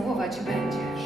całować będziesz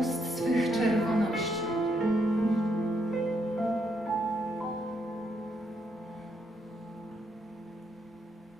ust swych czerwoności.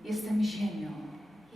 Jestem ziemią,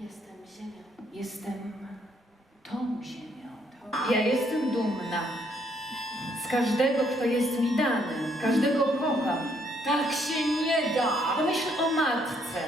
Jestem ziemią. jestem tą ziemią. Ja jestem dumna z każdego, kto jest mi dany, każdego kocham. Tak się nie da! Pomyśl o matce,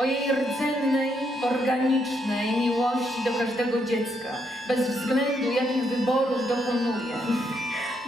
o jej rdzennej, organicznej miłości do każdego dziecka, bez względu jakich wyborów dokonuje.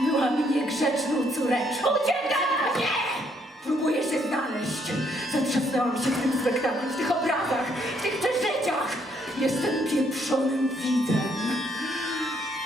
Byłam niegrzeczną córeczką. Uciekam! Nie! Próbuję się znaleźć. Zatrzasnęłam się w tym spektaklu, w tych obrazach, w tych przeżyciach. Jestem pieprzonym widzem.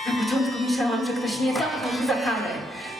Na początku myślałam, że ktoś mnie zamknął za karę.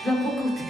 Dla pokuty.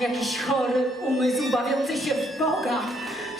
Jakiś chory umysł bawiący się w Boga.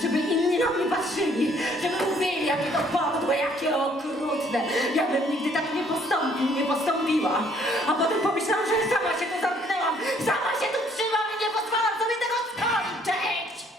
Żeby inni na mnie patrzyli, żeby mówili, jakie to podłe, jakie okrutne. Ja bym nigdy tak nie postąpił, nie postąpiła. A potem pomyślałam, że sama się tu zamknęłam, sama się tu trzymam i nie pozwalam sobie tego skończyć!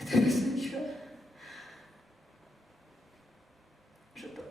A teraz myślę, że to...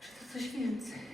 że to coś więcej.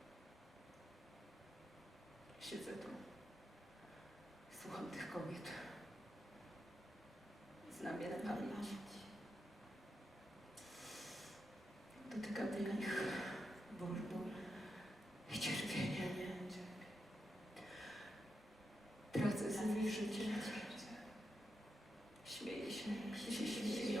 Śmieję się, śmieją.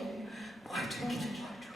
Płaczę, kiedy płaczą.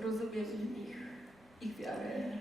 Rozumiem ich, ich wiarę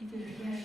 i wierność.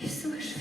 I słyszę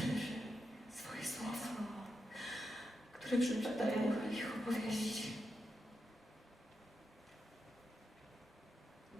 swoje słowa które przypadają ich opowieści.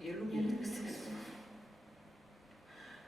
Nie lubię tych słów,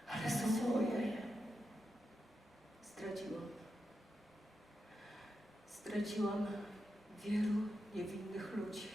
ale są moje. Straciłam. Straciłam wielu niewinnych ludzi.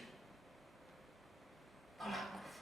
Polaków.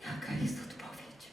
Jaka jest odpowiedź?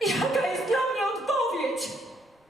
Jaka jest dla mnie odpowiedź?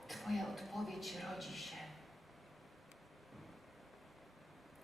Twoja odpowiedź rodzi się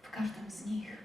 w każdym z nich.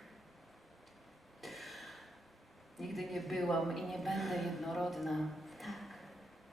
Nigdy nie byłam i nie będę jednorodna.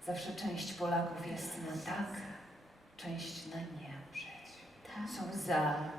Zawsze część Polaków jest na tak, część na nie. Tak. Są za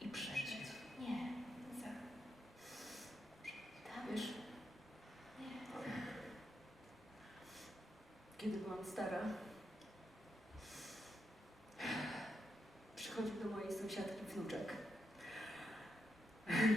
i przeciw. Nie. Za. Tak. Wiesz, kiedy byłam stara, przychodził do mojej sąsiadki wnuczek.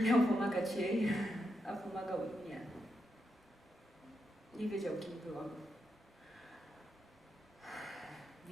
Miał pomagać jej, a pomagał i mnie. Nie wiedział, kim byłam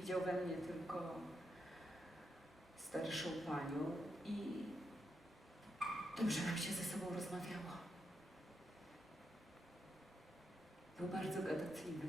widział we mnie tylko starszą panią i dobrze nam tak się ze sobą rozmawiało. Był bardzo gadatliwy.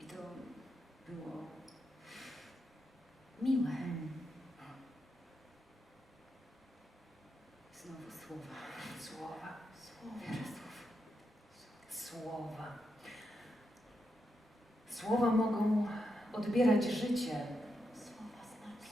I to było miłe. odbierać życie,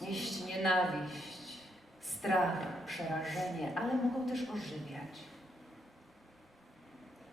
nieść nienawiść, strach, przerażenie, ale mogą też ożywiać,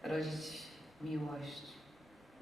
rodzić miłość,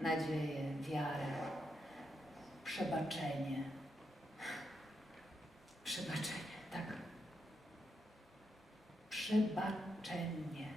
nadzieję, wiarę, przebaczenie. Przebaczenie, tak. Przebaczenie.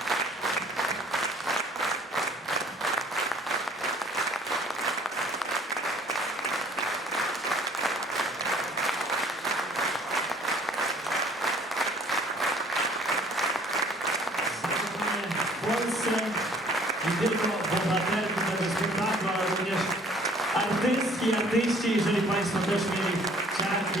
Państwo też mieli czarki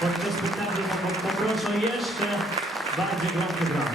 podczas spektaklu, to poproszę jeszcze bardziej głośny bram.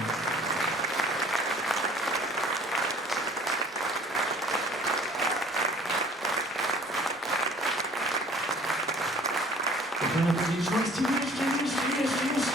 Kochana publiczności, jeszcze, jeszcze, jeszcze, jeszcze.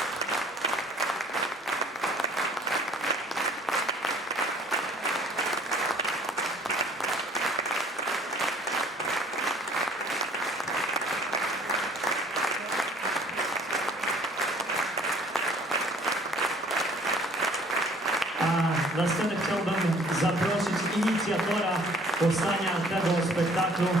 Spektaklu,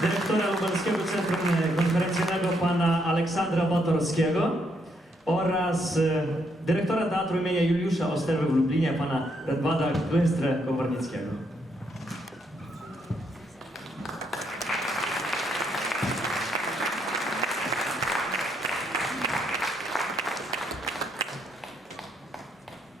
dyrektora Lubelskiego Centrum Konferencyjnego pana Aleksandra Batorskiego oraz e, dyrektora Teatru imienia Juliusza Osterwy w Lublinie pana Redwada Klynstrę-Komornickiego.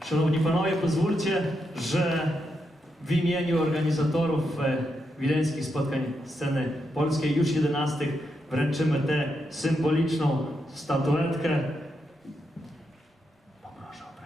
Szanowni Panowie, pozwólcie, że w imieniu organizatorów e, wileńskich spotkań sceny polskiej już 11 wręczymy tę symboliczną statuetkę. Poproszę o.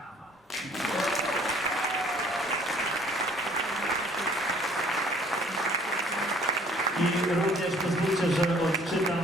I również pozwólcie, że odczytam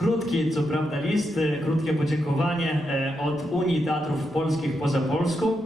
Krótki, co prawda, list, e, krótkie podziękowanie e, od Unii Teatrów Polskich poza Polską.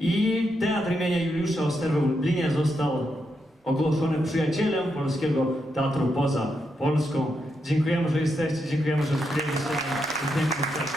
I Teatr imienia Juliusza Osterwy w Lublinie został ogłoszony przyjacielem Polskiego Teatru poza Polską. Dziękujemy, że jesteście, dziękujemy, że przyjęliście na piękny fest.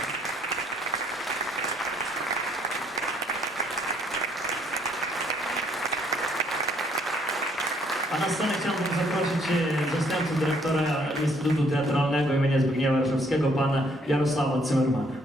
A na scenę chciałbym zaprosić e, zastępcę dyrektora Instytutu Teatralnego im. Zbigniewa Warszawskiego, pana Jarosława Zimmermana.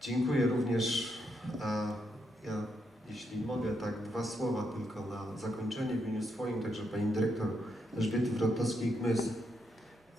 Dziękuję również. Ja, jeśli mogę, tak dwa słowa tylko na zakończenie w imieniu swoim, także pani dyrektor Elżbiety Wrotowskiej-Gmys.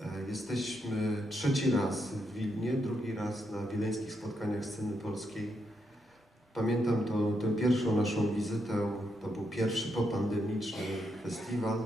E, Jesteśmy trzeci raz w Wilnie, drugi raz na wileńskich spotkaniach sceny polskiej. Pamiętam to, tę pierwszą naszą wizytę, to był pierwszy popandemiczny festiwal,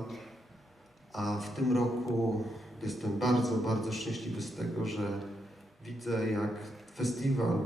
a w tym roku jestem bardzo, bardzo szczęśliwy z tego, że widzę jak festiwal,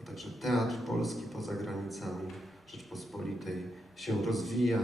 a także teatr polski poza granicami Rzeczpospolitej się rozwija,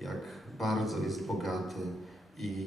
jak bardzo jest bogaty i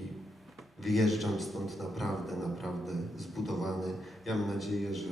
wyjeżdżam stąd naprawdę, naprawdę zbudowany. Ja mam nadzieję, że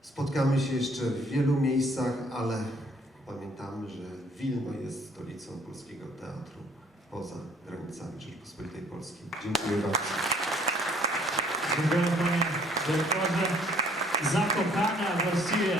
spotkamy się jeszcze w wielu miejscach, ale pamiętamy, że Wilno jest stolicą polskiego teatru poza granicami Rzeczpospolitej Polskiej. Dziękuję bardzo. Dziękuję panie dyrektorze. Zakochani, a właściwie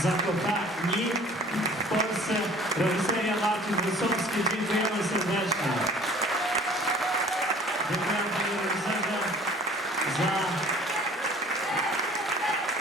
zakochani w Polsce reżyseria Marcin Wysocki. Dziękujemy serdecznie. Dziękuję panie reżyserze za...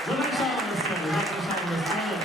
Zapraszamy na scenę, zapraszamy na scenę.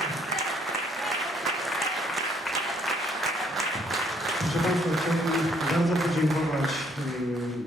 Proszę Państwa, chciałbym bardzo podziękować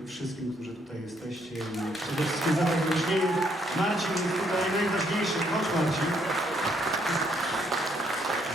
y, wszystkim, którzy tutaj jesteście przede wszystkim za to wyjaśnienie. Marcin jest tutaj najważniejszy. Chodź Marcin.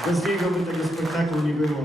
Bez niego by tego spektaklu nie było.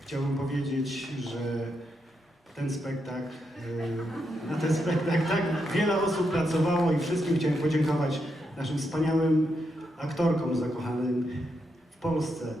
Chciałbym powiedzieć, że ten spektakl, y, na ten spektakl tak wiele osób pracowało i wszystkim chciałem podziękować naszym wspaniałym aktorkom zakochanym w Polsce,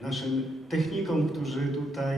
naszym technikom, którzy tutaj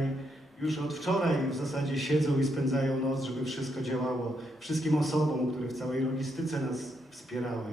już od wczoraj w zasadzie siedzą i spędzają noc, żeby wszystko działało. Wszystkim osobom, które w całej logistyce nas wspierały.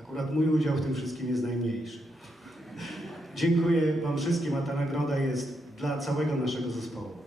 Akurat mój udział w tym wszystkim jest najmniejszy. Dziękuję Wam wszystkim, a ta nagroda jest dla całego naszego zespołu.